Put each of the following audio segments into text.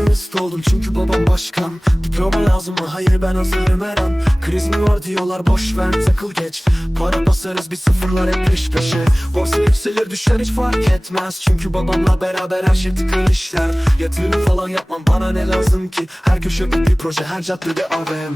Feminist oldum çünkü babam başkan. Diploma lazım mı? Hayır ben hazırım her an. Kriz mi var diyorlar boş ver takıl geç. Para basarız bir sıfırlar hep peş peşe. Borsa yükselir düşer hiç fark etmez. Çünkü babamla beraber her şey tıkır işler. Yatırım falan yapmam bana ne lazım ki? Her köşede bir proje her caddede AVM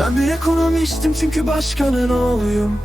Ben bir ekonomistim çünkü başkanın oğluyum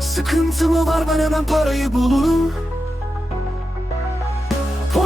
Sıkıntı mı var? Ben hemen parayı bulurum.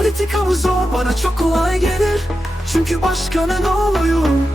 Politika bu zor bana çok kolay gelir. Çünkü başkanın oğluyum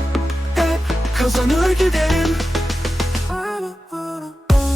Hep kazanır giderim.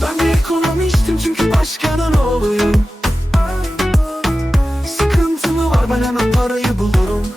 Ben bir ekonomistim çünkü başkanın oğluyum Sıkıntı mı var ben hemen parayı bulurum.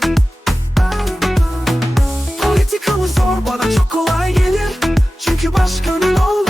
Politika bu zor bana çok kolay gelir. Çünkü başkanın oğluyum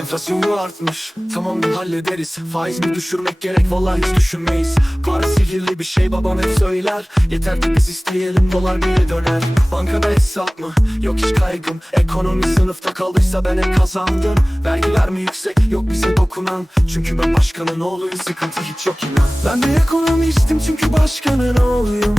Enflasyon mu artmış? Tamam bunu hallederiz Faiz mi düşürmek gerek? Vallahi hiç düşünmeyiz Para sihirli bir şey babam hep söyler Yeter ki biz isteyelim dolar bile döner Bankada hesap mı? Yok hiç kaygım Ekonomi sınıfta kaldıysa ben hep kazandım Vergiler mi yüksek? Yok bize dokunan Çünkü ben başkanın oğluyum Sıkıntı hiç yok inan Ben bir ekonomistim çünkü başkanın oğluyum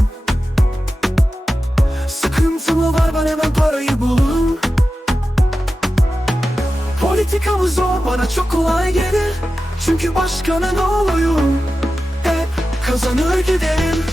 Politika bu zor bana çok kolay gelir. Çünkü başkanın oğluyum Hep kazanır giderim.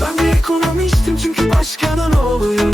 Ben bir ekonomistim çünkü başkanın oğluyum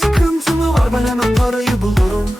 Sıkıntı mı var ben hemen parayı bulurum.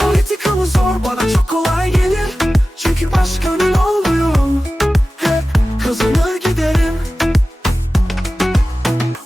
Politika bu zor bana çok kolay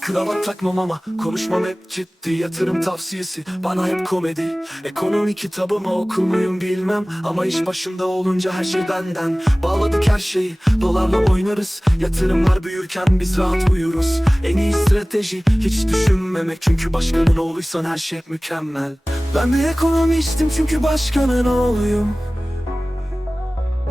Kravat takmam ama konuşmam hep ciddi. Yatırım tavsiyesi bana hep komedi. Ekonomi kitabımı okur muyum bilmem Ama iş başında olunca her şey benden. Bağladık her şeyi dolarla oynarız. Yatırımlar büyürken biz rahat uyuruz. En iyi strateji hiç düşünmemek. Çünkü başkanın oğluysan her şey mükemmel. Ben bir ekonomistim çünkü başkanın oğluyum.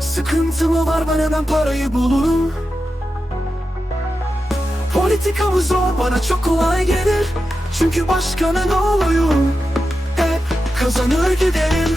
Sıkıntı mı var? Ben hemen parayı bulurum Politika bu zor bana çok kolay gelir. Çünkü başkanın oğluyum Hep kazanır giderim